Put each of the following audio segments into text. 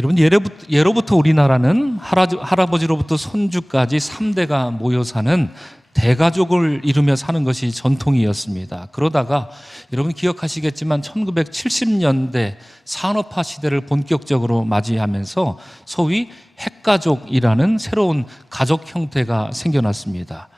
여러분 예로부터, 예로부터 우리나라는 할아, 할아버지로부터 손주까지 3대가 모여 사는 대가족을 이루며 사는 것이 전통이었습니다. 그러다가 여러분 기억하시겠지만 1970년대 산업화 시대를 본격적으로 맞이하면서 소위 핵가족이라는 새로운 가족 형태가 생겨났습니다.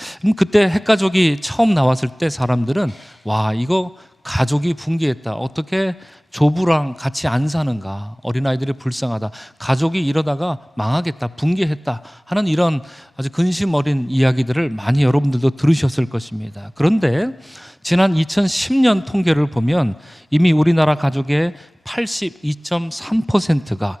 음, 그때 핵가족이 처음 나왔을 때 사람들은 와 이거 가족이 붕괴했다. 어떻게 조부랑 같이 안 사는가? 어린아이들이 불쌍하다. 가족이 이러다가 망하겠다. 붕괴했다. 하는 이런 아주 근심 어린 이야기들을 많이 여러분들도 들으셨을 것입니다. 그런데 지난 2010년 통계를 보면 이미 우리나라 가족의 82.3%가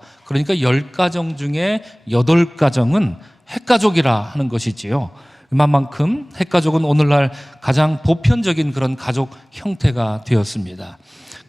그러니까 10가정 중에 8가정은 핵가족이라 하는 것이지요. 그만큼 핵가족은 오늘날 가장 보편적인 그런 가족 형태가 되었습니다.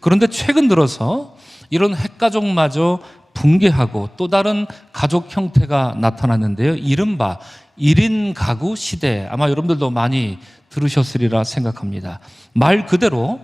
그런데 최근 들어서 이런 핵가족마저 붕괴하고 또 다른 가족 형태가 나타났는데요. 이른바 1인 가구 시대. 아마 여러분들도 많이 들으셨으리라 생각합니다. 말 그대로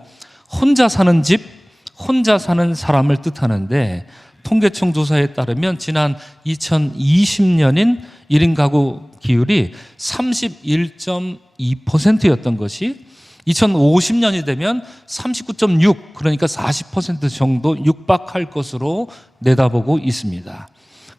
혼자 사는 집, 혼자 사는 사람을 뜻하는데 통계청 조사에 따르면 지난 2020년인 1인 가구 기율이 31.2%였던 것이 2050년이 되면 39.6 그러니까 40% 정도 육박할 것으로 내다보고 있습니다.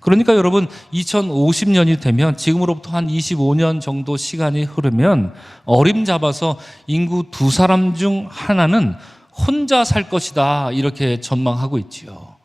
그러니까 여러분 2050년이 되면 지금으로부터 한 25년 정도 시간이 흐르면 어림잡아서 인구 두 사람 중 하나는 혼자 살 것이다 이렇게 전망하고 있지요.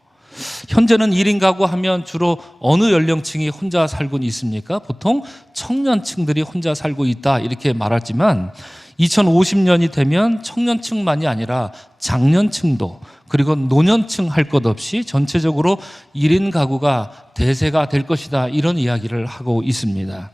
현재는 1인 가구 하면 주로 어느 연령층이 혼자 살고 있습니까? 보통 청년층들이 혼자 살고 있다 이렇게 말하지만 2050년이 되면 청년층만이 아니라 장년층도 그리고 노년층 할 것 없이 전체적으로 1인 가구가 대세가 될 것이다 이런 이야기를 하고 있습니다.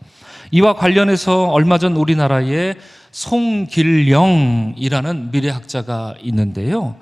이와 관련해서 얼마 전 우리나라에 송길영이라는 미래학자가 있는데요.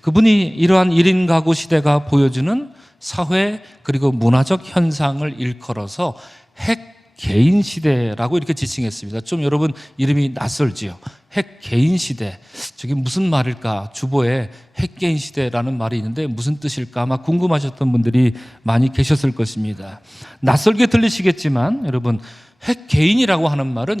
그분이 이러한 1인 가구 시대가 보여주는 사회 그리고 문화적 현상을 일컬어서 핵 개인 시대라고 이렇게 지칭했습니다. 좀 여러분 이름이 낯설지요. 핵 개인 시대. 저게 무슨 말일까? 주보에 핵 개인 시대라는 말이 있는데 무슨 뜻일까? 아마 궁금하셨던 분들이 많이 계셨을 것입니다. 낯설게 들리시겠지만 여러분 핵 개인이라고 하는 말은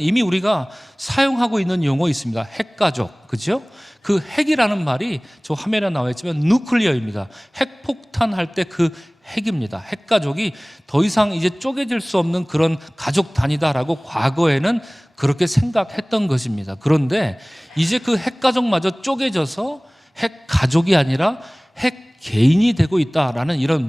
이미 우리가 사용하고 있는 용어 있습니다. 핵 가족. 그죠? 그 핵이라는 말이 저 화면에 나와 있지만 누클리어입니다. 핵폭탄 할 때 그 핵입니다. 핵가족이 더 이상 이제 쪼개질 수 없는 그런 가족 단위다라고 과거에는 그렇게 생각했던 것입니다. 그런데 이제 그 핵가족마저 쪼개져서 핵가족이 아니라 핵 개인이 되고 있다라는 이런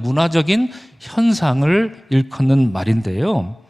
문화적인 현상을 일컫는 말인데요.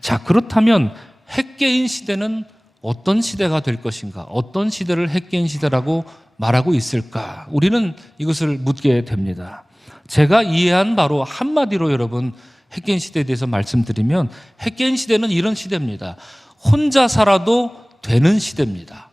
자, 그렇다면 핵개인 시대는 어떤 시대가 될 것인가? 어떤 시대를 핵개인 시대라고 말하고 있을까? 우리는 이것을 묻게 됩니다. 제가 이해한 바로 한마디로 여러분 핵개인 시대에 대해서 말씀드리면 핵개인 시대는 이런 시대입니다. 혼자 살아도 되는 시대입니다.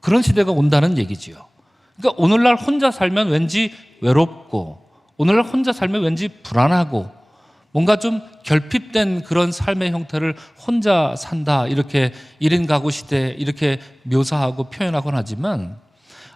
그런 시대가 온다는 얘기지요. 그러니까 오늘날 혼자 살면 왠지 외롭고 오늘날 혼자 살면 왠지 불안하고 뭔가 좀 결핍된 그런 삶의 형태를 혼자 산다 이렇게 1인 가구 시대 이렇게 묘사하고 표현하곤 하지만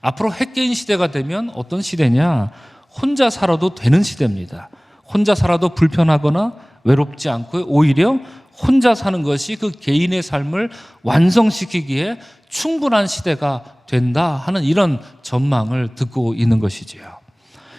앞으로 핵개인 시대가 되면 어떤 시대냐 혼자 살아도 되는 시대입니다. 혼자 살아도 불편하거나 외롭지 않고 오히려 혼자 사는 것이 그 개인의 삶을 완성시키기에 충분한 시대가 된다 하는 이런 전망을 듣고 있는 것이지요.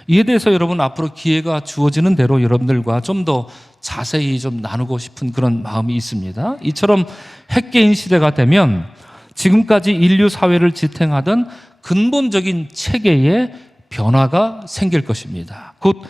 이에 대해서 여러분 앞으로 기회가 주어지는 대로 여러분들과 좀 더 자세히 좀 나누고 싶은 그런 마음이 있습니다. 이처럼 핵개인 시대가 되면 지금까지 인류 사회를 지탱하던 근본적인 체계에 변화가 생길 것입니다. 곧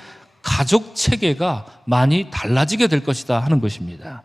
가족 체계가 많이 달라지게 될 것이다 하는 것입니다.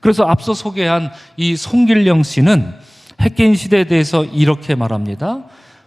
그래서 앞서 소개한 이 송길령 씨는 핵개인 시대에 대해서 이렇게 말합니다.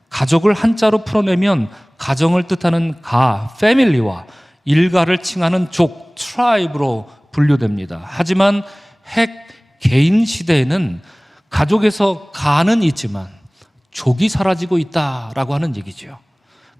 가족을 한자로 풀어내면 가정을 뜻하는 가, 패밀리와 일가를 칭하는 족, 트라이브로 분류됩니다. 하지만 핵 개인 시대에는 가족에서 가는 있지만 족이 사라지고 있다라고 하는 얘기죠.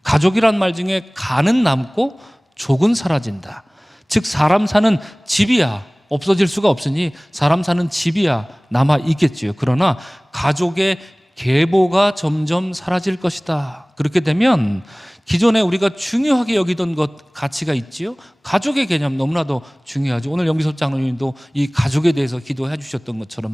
가족이란 말 중에 가는 남고 족은 사라진다. 즉 사람 사는 집이야 없어질 수가 없으니 사람 사는 집이야 남아 있겠지요. 그러나 가족의 계보가 점점 사라질 것이다. 그렇게 되면 기존에 우리가 중요하게 여기던 것 가치가 있지요. 가족의 개념 너무나도 중요하죠. 오늘 영기섭 장로님도 이 가족에 대해서 기도해 주셨던 것처럼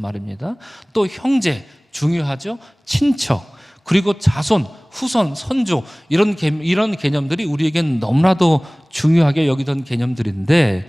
말입니다. 또 형제 중요하죠. 친척 그리고 자손, 후손, 선조 이런 개, 이런 개념들이 우리에겐 너무나도 중요하게 여기던 개념들인데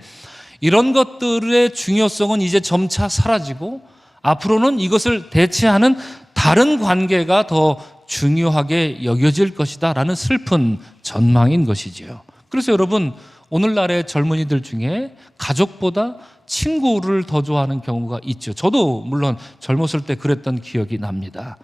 이런 것들의 중요성은 이제 점차 사라지고 앞으로는 이것을 대체하는 다른 관계가 더 중요하게 여겨질 것이다 라는 슬픈 전망인 것이지요. 그래서 여러분 오늘날의 젊은이들 중에 가족보다 친구를 더 좋아하는 경우가 있죠. 저도 물론 젊었을 때 그랬던 기억이 납니다.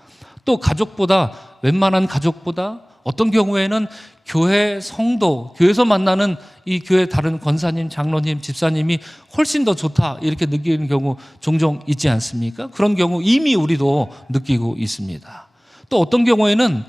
또 가족보다 웬만한 가족보다 어떤 경우에는 교회 성도, 교회에서 만나는 이 교회 다른 권사님, 장로님, 집사님이 훨씬 더 좋다 이렇게 느끼는 경우 종종 있지 않습니까? 그런 경우 이미 우리도 느끼고 있습니다. 또 어떤 경우에는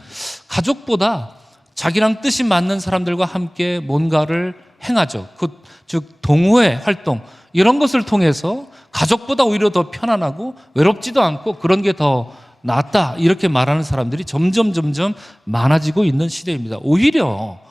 가족보다 자기랑 뜻이 맞는 사람들과 함께 뭔가를 행하죠. 그, 즉, 동호회 활동, 이런 것을 통해서 가족보다 오히려 더 편안하고 외롭지도 않고 그런 게 더 낫다. 이렇게 말하는 사람들이 점점 점점 많아지고 있는 시대입니다. 오히려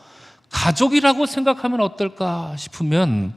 가족이라고 생각하면 어떨까 싶으면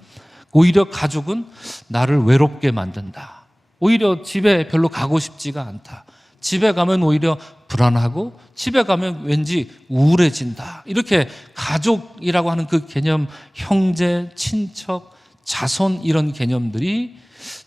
오히려 가족은 나를 외롭게 만든다. 오히려 집에 별로 가고 싶지가 않다. 집에 가면 오히려 불안하고 집에 가면 왠지 우울해진다. 이렇게 가족이라고 하는 그 개념, 형제, 친척, 자손 이런 개념들이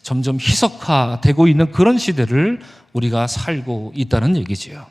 점점 희석화되고 있는 그런 시대를 우리가 살고 있다는 얘기지요.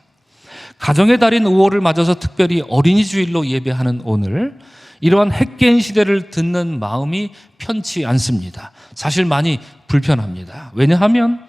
가정의 달인 5월을 맞아서 특별히 어린이 주일로 예배하는 오늘 이러한 핵개인 시대를 듣는 마음이 편치 않습니다. 사실 많이 불편합니다. 왜냐하면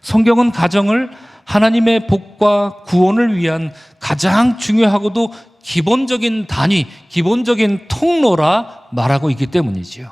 성경은 가정을 하나님의 복과 구원을 위한 가장 중요하고도 기본적인 단위, 기본적인 통로라 말하고 있기 때문이지요.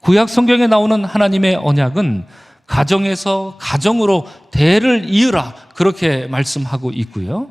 구약 성경에 나오는 하나님의 언약은 가정에서 가정으로 대를 이으라 그렇게 말씀하고 있고요.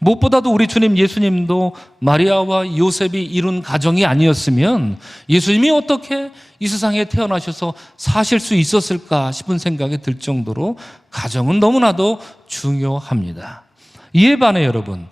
무엇보다도 우리 주님 예수님도 마리아와 요셉이 이룬 가정이 아니었으면 예수님이 어떻게 이 세상에 태어나셔서 사실 수 있었을까 싶은 생각이 들 정도로 가정은 너무나도 중요합니다. 이에 반해 여러분,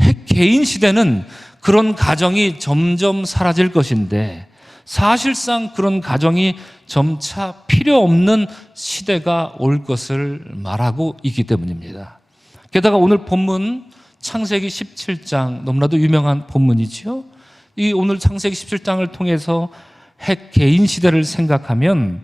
핵 개인 시대는 그런 가정이 점점 사라질 것인데 사실상 그런 가정이 점차 필요 없는 시대가 올 것을 말하고 있기 때문입니다. 게다가 오늘 본문 창세기 17장 너무나도 유명한 본문이지요. 이 오늘 창세기 17장을 통해서 핵 개인 시대를 생각하면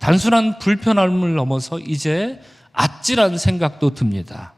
단순한 불편함을 넘어서 이제 아찔한 생각도 듭니다.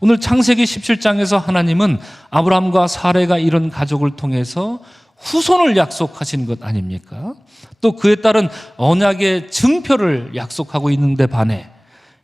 오늘 창세기 17장에서 하나님은 아브라함과 사례가 이런 가족을 통해서 후손을 약속하신 것 아닙니까? 또 그에 따른 언약의 증표를 약속하고 있는데 반해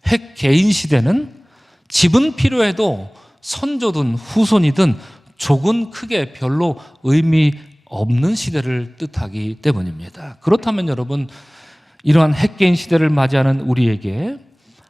핵 개인 시대는 집은 필요해도 선조든 후손이든 족은 크게 별로 의미 없는 시대를 뜻하기 때문입니다. 그렇다면 여러분 이러한 핵개인 시대를 맞이하는 우리에게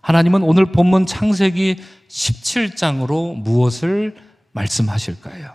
하나님은 오늘 본문 창세기 17장으로 무엇을 말씀하실까요?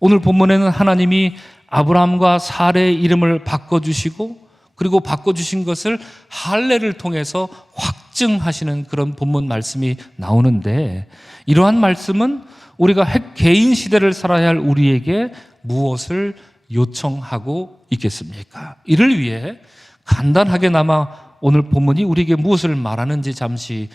오늘 본문에는 하나님이 아브라함과 사례의 이름을 바꿔주시고 그리고 바꿔주신 것을 할례를 통해서 확증하시는 그런 본문 말씀이 나오는데 이러한 말씀은 우리가 핵 개인 시대를 살아야 할 우리에게 무엇을 요청하고 있겠습니까? 이를 위해 간단하게나마 오늘 본문이 우리에게 무엇을 말하는지 잠시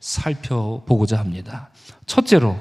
살펴보고자 합니다. 첫째로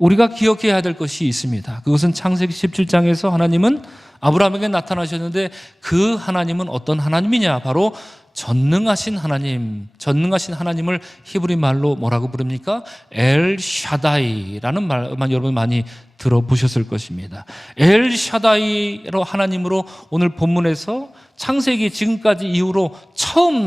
우리가 기억해야 될 것이 있습니다. 그것은 창세기 17장에서 하나님은 아브라함에게 나타나셨는데 그 하나님은 어떤 하나님이냐? 바로 전능하신 하나님, 전능하신 하나님을 히브리 말로 뭐라고 부릅니까? 엘 샤다이라는 말만 여러분 많이 들어보셨을 것입니다. 엘 샤다이로 하나님으로 오늘 본문에서 창세기 지금까지 이후로 처음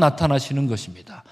나타나시는 것입니다.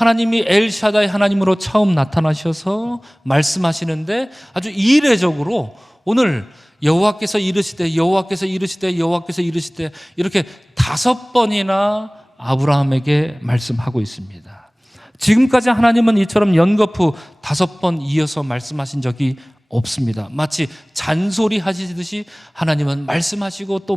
하나님이 엘 샤다이 하나님으로 처음 나타나셔서 말씀하시는데 아주 이례적으로 오늘 여호와께서 이르시되 여호와께서 이르시되 여호와께서 이르시되 이렇게 다섯 번이나 아브라함에게 말씀하고 있습니다. 지금까지 하나님은 이처럼 연거푸 다섯 번 이어서 말씀하신 적이 없습니다. 마치 잔소리 하시듯이 하나님은 말씀하시고 또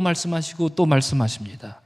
말씀하시고 또 말씀하십니다.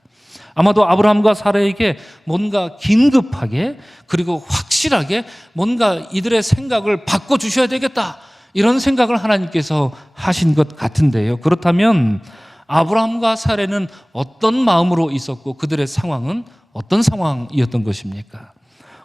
아마도 아브라함과 사라에게 뭔가 긴급하게 그리고 확실하게 뭔가 이들의 생각을 바꿔 주셔야 되겠다. 이런 생각을 하나님께서 하신 것 같은데요. 그렇다면 아브라함과 사례는 어떤 마음으로 있었고 그들의 상황은 어떤 상황이었던 것입니까?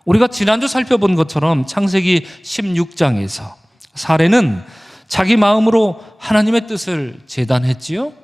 우리가 지난주 살펴본 것처럼 창세기 16장에서 사례는 자기 마음으로 하나님의 뜻을 재단했지요.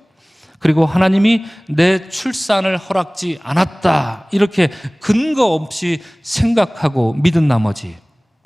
그리고 하나님이 내 출산을 허락지 않았다. 이렇게 근거 없이 생각하고 믿은 나머지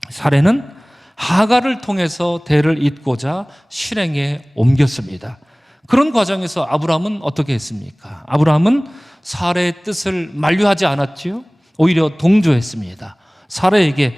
사례는 하가를 통해서 대를 잇고자 실행에 옮겼습니다. 그런 과정에서 아브라함은 어떻게 했습니까? 아브라함은 사례의 뜻을 만류하지 않았지요. 오히려 동조했습니다. 사례에게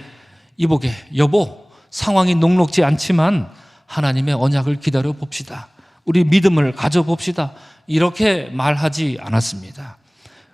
이보게 여보 상황이 녹록지 않지만 하나님의 언약을 기다려 봅시다. 우리 믿음을 가져 봅시다. 이렇게 말하지 않았습니다.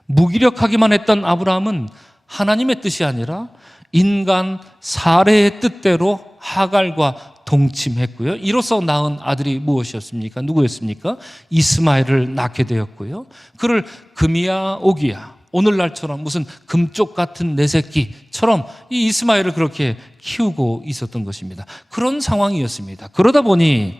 무기력하기만 했던 아브라함은 하나님의 뜻이 아니라 인간 사례의 뜻대로 하갈과 동침했고요. 이로써 낳은 아들이 무엇이었습니까? 누구였습니까? 이스마엘을 낳게 되었고요. 그를 금이야 오기야 오늘날처럼 무슨 금쪽 같은 내 새끼처럼 이 이스마엘을 그렇게 키우고 있었던 것입니다. 그런 상황이었습니다. 그러다 보니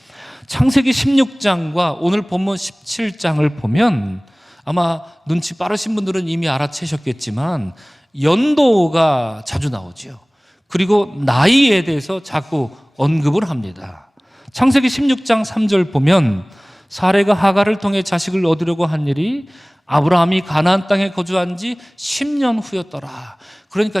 창세기 16장과 오늘 본문 17장을 보면 아마 눈치 빠르신 분들은 이미 알아채셨겠지만 연도가 자주 나오죠. 그리고 나이에 대해서 자꾸 언급을 합니다. 창세기 16장 3절 보면 사례가 하가를 통해 자식을 얻으려고 한 일이 아브라함이 가나안 땅에 거주한 지 10년 후였더라. 그러니까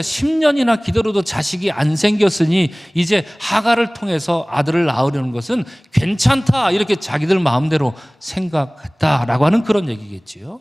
10년이나 기다려도 자식이 안 생겼으니 이제 하가를 통해서 아들을 낳으려는 것은 괜찮다. 이렇게 자기들 마음대로 생각했다라고 하는 그런 얘기겠지요.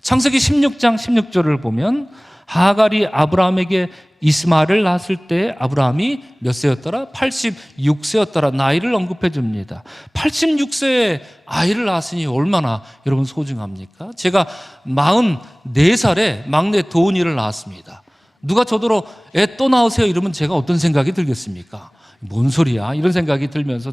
창세기 16장 16절을 보면 하갈이 아브라함에게 이스마엘을 낳았을 때 아브라함이 몇 세였더라? 86세였더라. 나이를 언급해 줍니다. 86세에 아이를 낳았으니 얼마나 여러분 소중합니까? 제가 44살에 막내 도훈이를 낳았습니다. 누가 저더러 애또 낳으세요 이러면 제가 어떤 생각이 들겠습니까? 뭔 소리야? 이런 생각이 들면서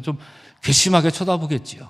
좀 괘씸하게 쳐다보겠지요.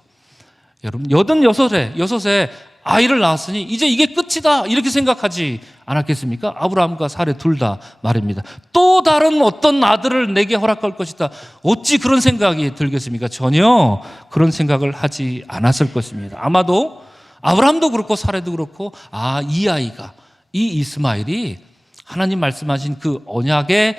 여러분, 86에, 6에 아이를 낳았으니 이제 이게 끝이다. 이렇게 생각하지 않았겠습니까? 아브라함과 사례 둘 다 말입니다. 또 다른 어떤 아들을 내게 허락할 것이다. 어찌 그런 생각이 들겠습니까? 전혀 그런 생각을 하지 않았을 것입니다. 아마도 아브라함도 그렇고 사례도 그렇고 아, 이 아이가 이 이스마엘이 하나님 말씀하신 그 언약의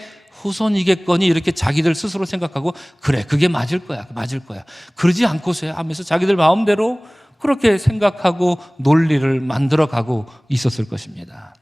후손이겠거니 이렇게 자기들 스스로 생각하고 그래 그게 맞을 거야 맞을 거야 그러지 않고서야 하면서 자기들 마음대로 그렇게 생각하고 논리를 만들어 가고 있었을 것입니다.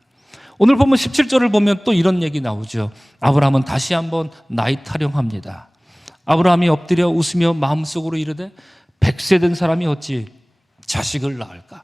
오늘 보면 17절을 보면 또 이런 얘기 나오죠. 아브라함은 다시 한번 나이 타령합니다. 아브라함이 엎드려 웃으며 마음속으로 이르되 100세 된 사람이 어찌 자식을 낳을까?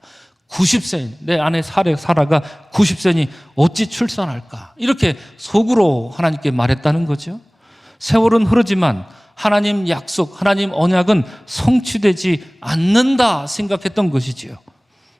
90세, 내 아내 사라, 사라가 90세니 어찌 출산할까? 이렇게 속으로 하나님께 말했다는 거죠. 세월은 흐르지만 하나님 약속, 하나님 언약은 성취되지 않는다 생각했던 것이지요.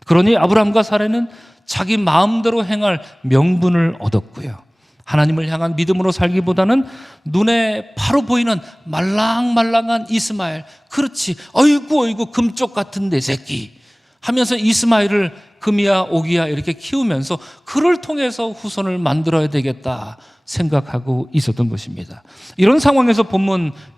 그러니 아브라함과 사례는 자기 마음대로 행할 명분을 얻었고요. 하나님을 향한 믿음으로 살기보다는 눈에 바로 보이는 말랑말랑한 이스마엘, 그렇지, 어이구, 어이구, 금쪽 같은 내 새끼. 하면서 이스마엘을 금이야 오기야 이렇게 키우면서 그를 통해서 후손을 만들어야 되겠다 생각하고 있었던 것입니다. 이런 상황에서 본문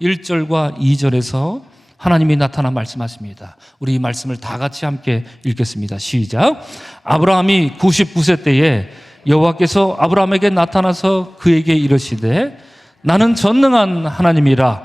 1절과 2절에서 하나님이 나타나 말씀하십니다. 우리 이 말씀을 다 같이 함께 읽겠습니다. 시작. 아브라함이 99세 때에 여호와께서 아브라함에게 나타나서 그에게 이르시되 나는 전능한 하나님이라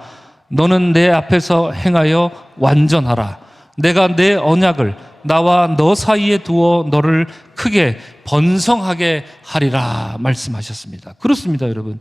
너는 내 앞에서 행하여 완전하라. 내가 내 언약을 나와 너 사이에 두어 너를 크게 번성하게 하리라 말씀하셨습니다. 그렇습니다, 여러분.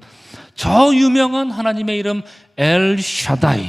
저 유명한 하나님의 이름 엘 샤다이.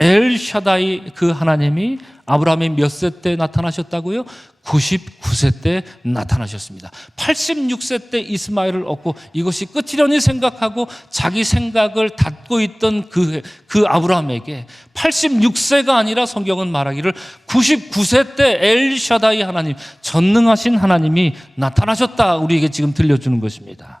엘 샤다이 그 하나님이 아브라함이 몇 세 때 나타나셨다고요? 99세 때 나타나셨습니다. 86세 때 이스마엘을 얻고 이것이 끝이려니 생각하고 자기 생각을 닫고 있던 그, 그 아브라함에게 86세가 아니라 성경은 말하기를 99세 때 엘샤다이 하나님, 전능하신 하나님이 나타나셨다. 우리에게 지금 들려주는 것입니다.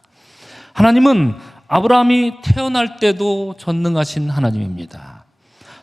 하나님은 아브라함이 태어날 때도 전능하신 하나님입니다.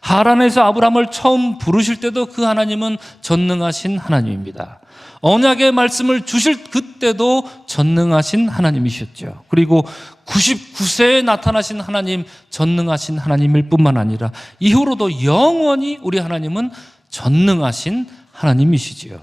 하란에서 아브라함을 처음 부르실 때도 그 하나님은 전능하신 하나님입니다. 언약의 말씀을 주실 그때도 전능하신 하나님이셨죠. 그리고 99세에 나타나신 하나님, 전능하신 하나님일 뿐만 아니라 이후로도 영원히 우리 하나님은 전능하신 하나님이시지요.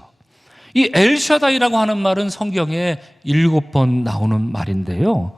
이 엘샤다이라고 하는 말은 성경에 일곱 번 나오는 말인데요.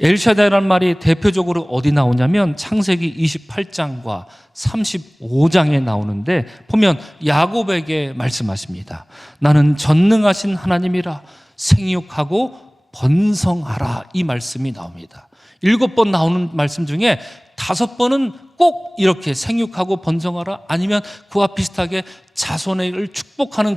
엘샤다이라는 말이 대표적으로 어디 나오냐면 창세기 28장과 35장에 나오는데 보면 야곱에게 말씀하십니다. 나는 전능하신 하나님이라 생육하고 번성하라 이 말씀이 나옵니다. 일곱 번 나오는 말씀 중에 다섯 번은 꼭 이렇게 생육하고 번성하라 아니면 그와 비슷하게 자손을 축복하는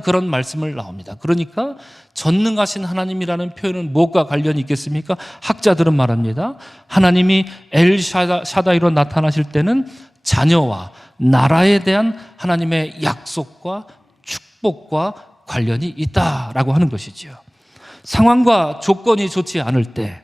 그런 말씀을 나옵니다. 그러니까 전능하신 하나님이라는 표현은 무엇과 관련이 있겠습니까? 학자들은 말합니다. 하나님이 엘샤다이로 나타나실 때는 자녀와 나라에 대한 하나님의 약속과 축복과 관련이 있다라고 하는 것이지요. 상황과 조건이 좋지 않을 때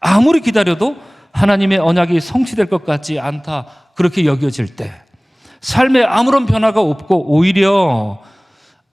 아무리 기다려도 하나님의 언약이 성취될 것 같지 않다 그렇게 여겨질 때 삶에 아무런 변화가 없고 오히려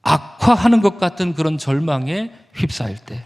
악화하는 것 같은 그런 절망에 휩싸일 때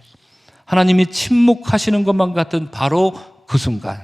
하나님이 침묵하시는 것만 같은 바로 그 순간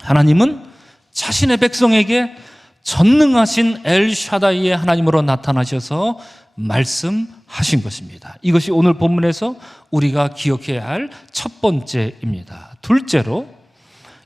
하나님은 자신의 백성에게 전능하신 엘샤다이의 하나님으로 나타나셔서 말씀하신 것입니다. 이것이 오늘 본문에서 우리가 기억해야 할 첫 번째입니다. 둘째로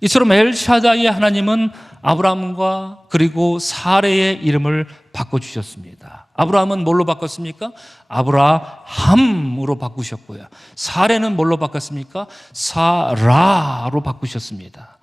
이처럼 엘샤다이의 하나님은 아브라함과 그리고 사레의 이름을 바꿔주셨습니다. 아브라함은 뭘로 바꿨습니까? 아브라함으로 바꾸셨고요. 사레는 뭘로 바꿨습니까? 사라로 바꾸셨습니다.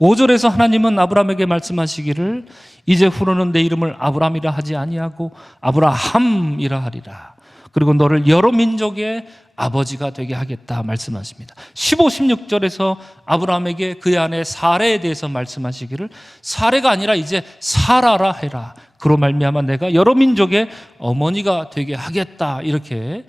5절에서 하나님은 아브라함에게 말씀하시기를 이제 후로는 내 이름을 아브라함이라 하지 아니하고 아브라함이라 하리라. 그리고 너를 여러 민족의 아버지가 되게 하겠다 말씀하십니다. 15, 16절에서 아브라함에게 그의 아내 사레에 대해서 말씀하시기를 사레가 아니라 이제 사라라 해라. 그로 말미암아 내가 여러 민족의 어머니가 되게 하겠다. 이렇게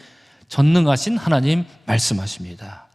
전능하신 하나님 말씀하십니다.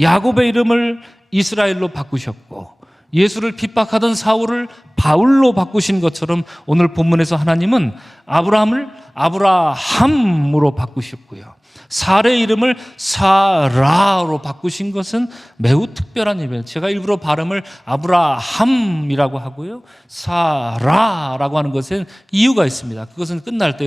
야곱의 이름을 이스라엘로 바꾸셨고 예수를 핍박하던 사울을 바울로 바꾸신 것처럼 오늘 본문에서 하나님은 아브라함을 아브라함으로 바꾸셨고요. 사례 이름을 사라로 바꾸신 것은 매우 특별한 일이에요. 제가 일부러 발음을 아브라함이라고 하고요. 사라라고 하는 것은 이유가 있습니다. 그것은 끝날 때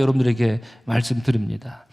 여러분들에게 말씀드립니다.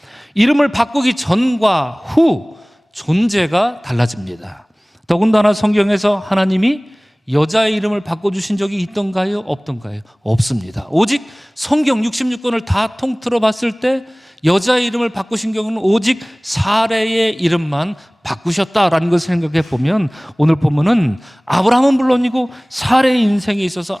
이름을 바꾸기 전과 후 존재가 달라집니다. 더군다나 성경에서 하나님이 여자의 이름을 바꿔주신 적이 있던가요? 없던가요? 없습니다. 오직 성경 66권을 다 통틀어 봤을 때 여자의 이름을 바꾸신 경우는 오직 사례의 이름만 바꾸셨다라는 것을 생각해 보면 오늘 본문은 아브라함은 물론이고 사례의 인생에 있어서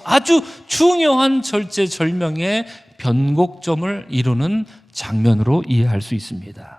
아주 중요한 절제절명의 변곡점을 이루는 장면으로 이해할 수 있습니다.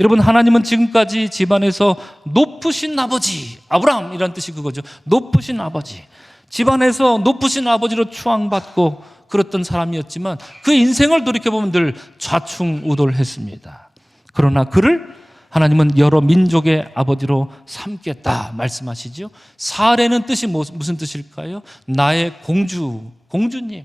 여러분 하나님은 지금까지 집안에서 높으신 아버지 아브라함이란 뜻이 그거죠. 높으신 아버지 집안에서 높으신 아버지로 추앙받고 그랬던 사람이었지만 그 인생을 돌이켜보면 늘 좌충우돌했습니다. 그러나 그를 하나님은 여러 민족의 아버지로 삼겠다 말씀하시죠. 사례는 뜻이 뭐, 무슨 뜻일까요? 나의 공주, 공주님.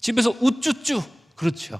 집에서 우쭈쭈. 그렇죠.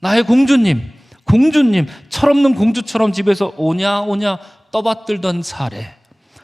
나의 공주님, 공주님, 철없는 공주처럼 집에서 오냐 오냐 떠받들던 사례.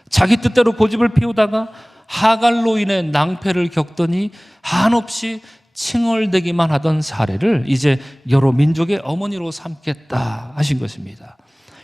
자기 뜻대로 고집을 피우다가 하갈로 인해 낭패를 겪더니 한없이 칭얼대기만 하던 사례를 이제 여러 민족의 어머니로 삼겠다 하신 것입니다.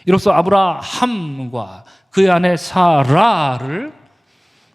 이로써 아브라함과 그의 아내 사라를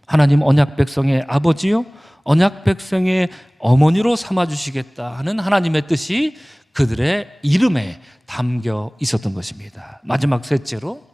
하나님 언약 백성의 아버지요 언약 백성의 어머니로 삼아 주시겠다 하는 하나님의 뜻이 그들의 이름에 담겨 있었던 것입니다. 마지막 셋째로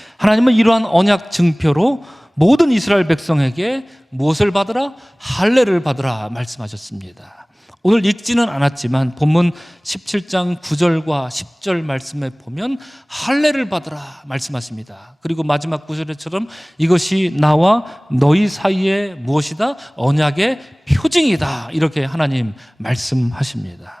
하나님은 이러한 언약 증표로 모든 이스라엘 백성에게 무엇을 받으라? 할례를 받으라 말씀하셨습니다. 오늘 읽지는 않았지만 본문 17장 9절과 10절 말씀에 보면 할례를 받으라 말씀하십니다. 그리고 마지막 구절에처럼 이것이 나와 너희 사이에 무엇이다? 언약의 표징이다. 이렇게 하나님 말씀하십니다.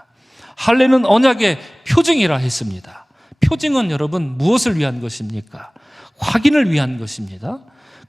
할례는 언약의 표징이라 했습니다. 표징은 여러분 무엇을 위한 것입니까? 확인을 위한 것입니다.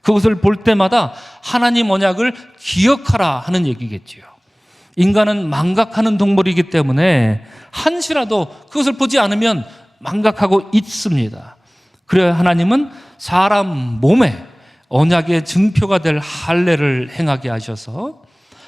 그것을 볼 때마다 하나님 언약을 기억하라 하는 얘기겠지요. 인간은 망각하는 동물이기 때문에 한시라도 그것을 보지 않으면 망각하고 있습니다. 그래야 하나님은 사람 몸에 언약의 증표가 될 할례를 행하게 하셔서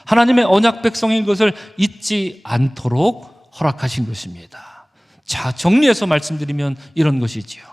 하나님의 언약 백성인 것을 잊지 않도록 허락하신 것입니다. 자, 정리해서 말씀드리면 이런 것이지요.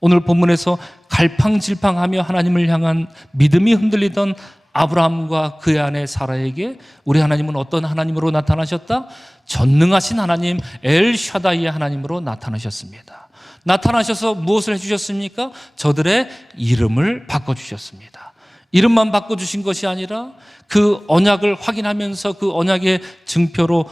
오늘 본문에서 갈팡질팡하며 하나님을 향한 믿음이 흔들리던 아브라함과 그의 아내 사라에게 우리 하나님은 어떤 하나님으로 나타나셨다? 전능하신 하나님 엘 샤다이의 하나님으로 나타나셨습니다. 나타나셔서 무엇을 해주셨습니까? 저들의 이름을 바꿔주셨습니다. 이름만 바꿔주신 것이 아니라 그 언약을 확인하면서 그 언약의 증표로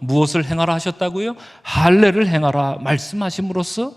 무엇을 행하라 하셨다고요? 할례를 행하라 말씀하심으로써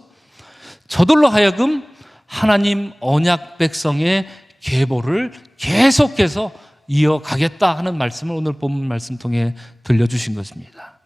저들로 하여금 하나님 언약 백성의 계보를 계속해서 이어가겠다 하는 말씀을 오늘 본문 말씀 통해 들려주신 것입니다.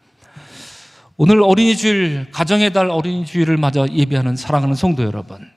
오늘 어린이 주일, 가정의 달 어린이 주일을 맞아 예배하는 사랑하는 성도 여러분.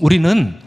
우리는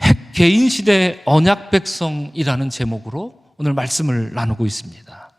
핵 개인 시대 언약 백성이라는 제목으로 오늘 말씀을 나누고 있습니다.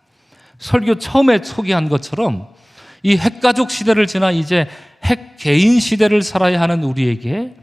설교 처음에 소개한 것처럼 이 핵가족 시대를 지나 이제 핵 개인 시대를 살아야 하는 우리에게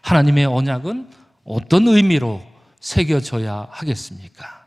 하나님의 언약은 어떤 의미로 새겨져야 하겠습니까?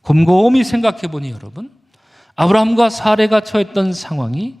곰곰이 생각해 보니 여러분, 아브라함과 사례가 처했던 상황이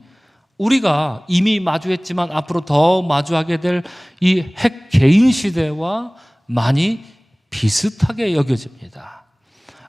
우리가 이미 마주했지만 앞으로 더 마주하게 될 이 핵 개인 시대와 많이 비슷하게 여겨집니다.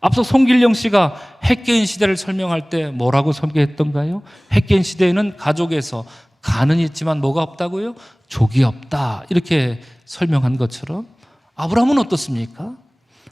앞서 송길령 씨가 핵개인 시대를 설명할 때 뭐라고 설명했던가요? 핵개인 시대에는 가족에서 간은 있지만 뭐가 없다고요? 족이 없다. 이렇게 설명한 것처럼 아브라함은 어떻습니까?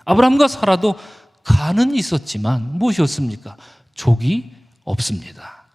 아브라함과 사라도 간은 있었지만 무엇이었습니까? 족이 없습니다.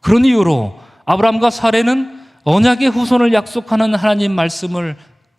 그런 이유로 아브라함과 사례는 언약의 후손을 약속하는 하나님 말씀을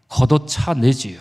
걷어차내지요.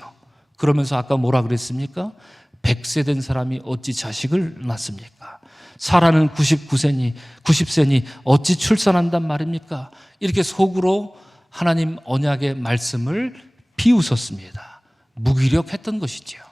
그러면서 아까 뭐라 그랬습니까? 100세 된 사람이 어찌 자식을 낳습니까? 사라는 99세니 90세니 어찌 출산한단 말입니까? 이렇게 속으로 하나님 언약의 말씀을 비웃었습니다. 무기력했던 것이지요.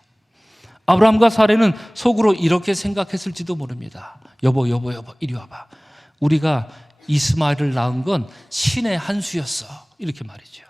아브라함과 사례는 속으로 이렇게 생각했을지도 모릅니다. 여보, 여보, 여보, 이리 와봐. 우리가 이스마엘을 낳은 건 신의 한 수였어. 이렇게 말이죠.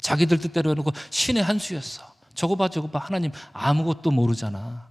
자기들 뜻대로 해놓고 신의 한 수였어. 저거 봐, 저거 봐. 하나님 아무것도 모르잖아.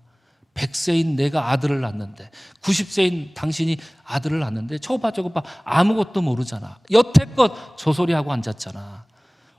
100세인 내가 아들을 낳는데, 90세인 당신이 아들을 낳는데, 저거 봐, 저거 봐. 아무것도 모르잖아. 여태껏 저 소리하고 앉았잖아.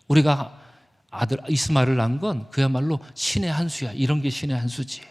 우리가 아들 이스마엘을 낳은 건 그야말로 신의 한 수야. 이런 게 신의 한 수지.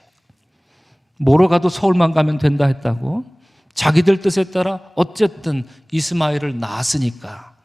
뭐로 가도 서울만 가면 된다 했다고. 자기들 뜻에 따라 어쨌든 이스마엘을 낳았으니까.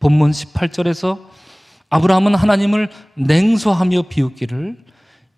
본문 18절에서 아브라함은 하나님을 냉소하며 비웃기를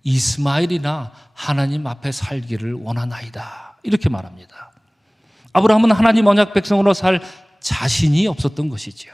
이스마엘이나 하나님 앞에 살기를 원하나이다. 이렇게 말합니다. 아브라함은 하나님 언약 백성으로 살 자신이 없었던 것이지요.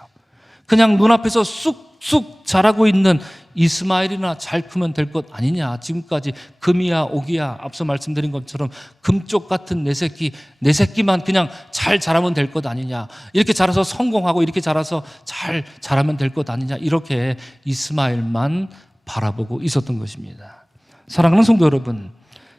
그냥 눈앞에서 쑥쑥 자라고 있는 이스마엘이나 잘 크면 될 것 아니냐. 지금까지 금이야 오기야 앞서 말씀드린 것처럼 금쪽 같은 내 새끼 내 새끼만 그냥 잘 자라면 될 것 아니냐. 이렇게 자라서 성공하고 이렇게 자라서 잘 자라면 될 것 아니냐. 이렇게 이스마엘만 바라보고 있었던 것입니다. 사랑하는 성도 여러분,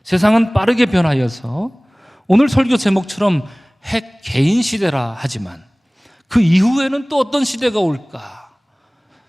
세상은 빠르게 변하여서 오늘 설교 제목처럼 핵 개인 시대라 하지만 그 이후에는 또 어떤 시대가 올까?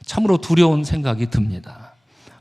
참으로 두려운 생각이 듭니다.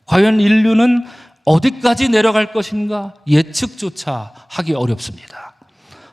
과연 인류는 어디까지 내려갈 것인가 예측조차 하기 어렵습니다.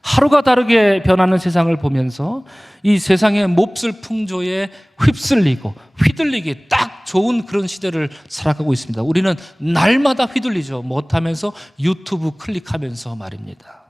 하루가 다르게 변하는 세상을 보면서 이 세상의 몹쓸 풍조에 휩쓸리고 휘둘리기 딱 좋은 그런 시대를 살아가고 있습니다. 우리는 날마다 휘둘리죠. 못하면서 유튜브 클릭하면서 말입니다.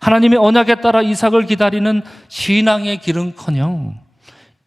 하나님의 언약에 따라 이삭을 기다리는 신앙의 길은커녕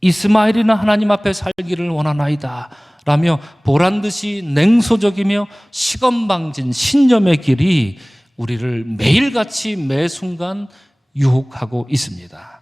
이스마엘이나 하나님 앞에 살기를 원하나이다. 라며 보란 듯이 냉소적이며 시건방진 신념의 길이 우리를 매일같이 매 순간 유혹하고 있습니다.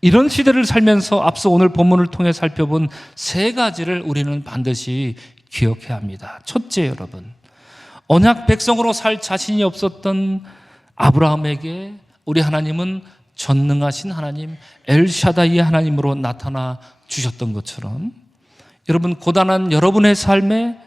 이런 시대를 살면서 앞서 오늘 본문을 통해 살펴본 세 가지를 우리는 반드시 기억해야 합니다. 첫째, 여러분. 언약 백성으로 살 자신이 없었던 아브라함에게 우리 하나님은 전능하신 하나님 엘샤다이의 하나님으로 나타나 주셨던 것처럼 여러분 고단한 여러분의 삶에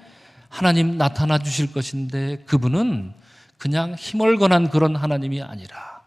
하나님 나타나 주실 것인데 그분은 그냥 힘을건한 그런 하나님이 아니라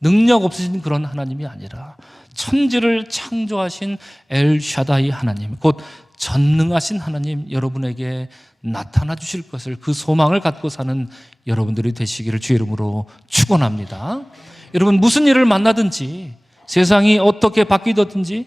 능력 없으신 그런 하나님이 아니라 천지를 창조하신 엘 샤다이 하나님, 곧 전능하신 하나님 여러분에게 나타나 주실 것을 그 소망을 갖고 사는 여러분들이 되시기를 주의 이름으로 축원합니다. 여러분 무슨 일을 만나든지 세상이 어떻게 바뀌든지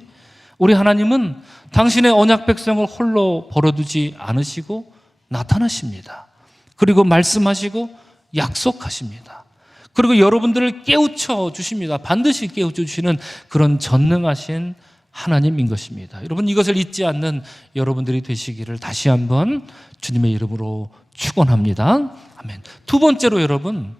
우리 하나님은 당신의 언약 백성을 홀로 버려두지 않으시고 나타나십니다. 그리고 말씀하시고 약속하십니다. 그리고 여러분들을 깨우쳐 주십니다. 반드시 깨우쳐 주시는 그런 전능하신 하나님인 것입니다. 여러분 이것을 잊지 않는 여러분들이 되시기를 다시 한번 주님의 이름으로 축원합니다. 아멘. 두 번째로 여러분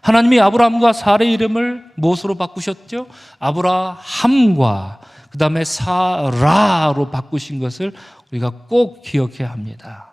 하나님이 아브라함과 사례 이름을 무엇으로 바꾸셨죠? 아브라함과 그 다음에 사라로 바꾸신 것을 우리가 꼭 기억해야 합니다.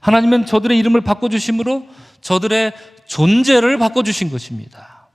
하나님은 저들의 이름을 바꿔주심으로 저들의 존재를 바꿔주신 것입니다.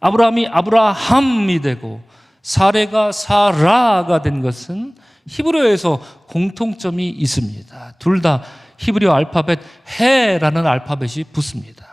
아브라함이 아브라함이 되고 사레가 사라가 된 것은 히브리어에서 공통점이 있습니다. 둘 다 히브리어 알파벳 해라는 알파벳이 붙습니다.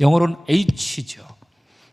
영어로는 H죠.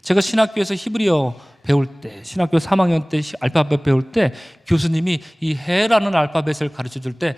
제가 신학교에서 히브리어 배울 때, 신학교 3학년 때 알파벳 배울 때 교수님이 이 해라는 알파벳을 가르쳐 줄 때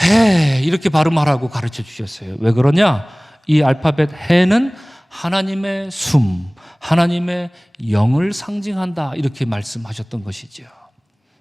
해 이렇게 발음하라고 가르쳐 주셨어요. 왜 그러냐? 이 알파벳 해는 하나님의 숨, 하나님의 영을 상징한다 이렇게 말씀하셨던 것이죠.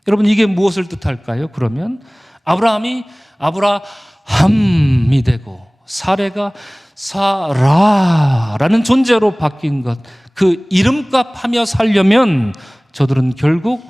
여러분 이게 무엇을 뜻할까요? 그러면 아브라함이 아브라함이 되고 사례가 사라라는 존재로 바뀐 것, 그 이름값 하며 살려면 저들은 결국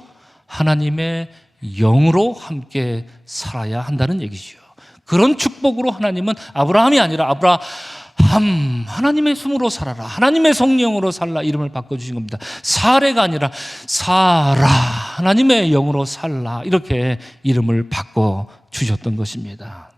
하나님의 영으로 함께 살아야 한다는 얘기죠. 그런 축복으로 하나님은 아브라함이 아니라 아브라함 하나님의 숨으로 살아라 하나님의 성령으로 살라 이름을 바꿔주신 겁니다 사례가 아니라 사라 하나님의 영으로 살라 이렇게 이름을 바꿔 주셨던 것입니다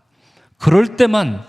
그럴 때만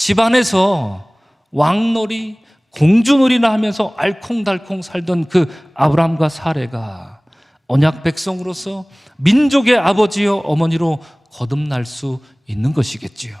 집안에서 왕놀이 공주놀이나 하면서 알콩달콩 살던 그 아브라함과 사례가 언약 백성으로서 민족의 아버지요 어머니로 거듭날 수 있는 것이겠지요.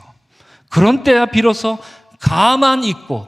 그런 때야 비로소 가만 있고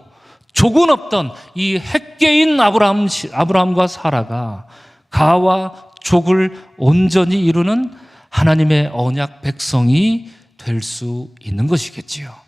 조군 없던 이 핵계인 아브라함, 아브라함과 사라가 가와 족을 온전히 이루는 하나님의 언약 백성이 될 수 있는 것이겠지요.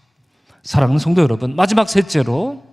사랑하는 성도 여러분, 마지막 셋째로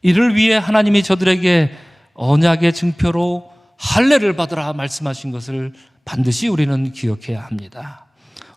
이를 위해 하나님이 저들에게 언약의 증표로 할례를 받으라 말씀하신 것을 반드시 우리는 기억해야 합니다.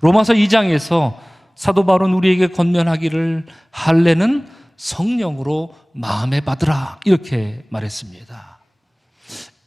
로마서 2장에서 사도 바울은 우리에게 건면하기를 할례는 성령으로 마음에 받으라 이렇게 말했습니다.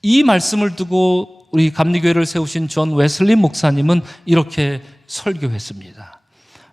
이 말씀을 두고 우리 감리교회를 세우신 존 웨슬리 목사님은 이렇게 설교했습니다.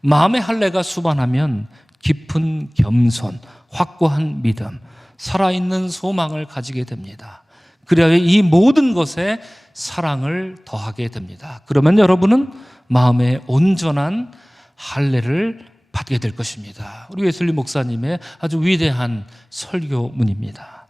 마음의 할례가 수반하면 깊은 겸손, 확고한 믿음, 살아있는 소망을 가지게 됩니다. 그래야 이 모든 것에 사랑을 더하게 됩니다. 그러면 여러분은 마음의 온전한 할례를 받게 될 것입니다. 우리 웨슬리 목사님의 아주 위대한 설교문입니다.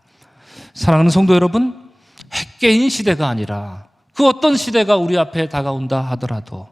사랑하는 성도 여러분, 핵개인 시대가 아니라 그 어떤 시대가 우리 앞에 다가온다 하더라도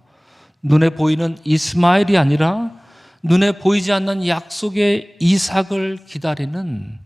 눈에 보이는 이스마엘이 아니라 눈에 보이지 않는 약속의 이삭을 기다리는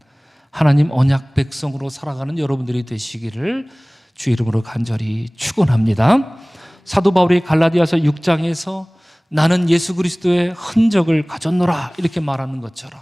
하나님 언약 백성으로 살아가는 여러분들이 되시기를 주 이름으로 간절히 축원합니다. 사도 바울이 갈라디아서 6장에서 나는 예수 그리스도의 흔적을 가졌노라 이렇게 말하는 것처럼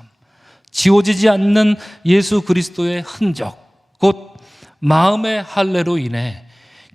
지워지지 않는 예수 그리스도의 흔적 곧 마음의 할례로 인해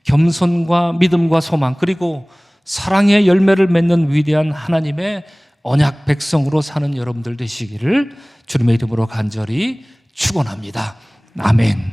겸손과 믿음과 소망 그리고 사랑의 열매를 맺는 위대한 하나님의 언약 백성으로 사는 여러분들 되시기를 주님의 이름으로 간절히 축원합니다. 아멘.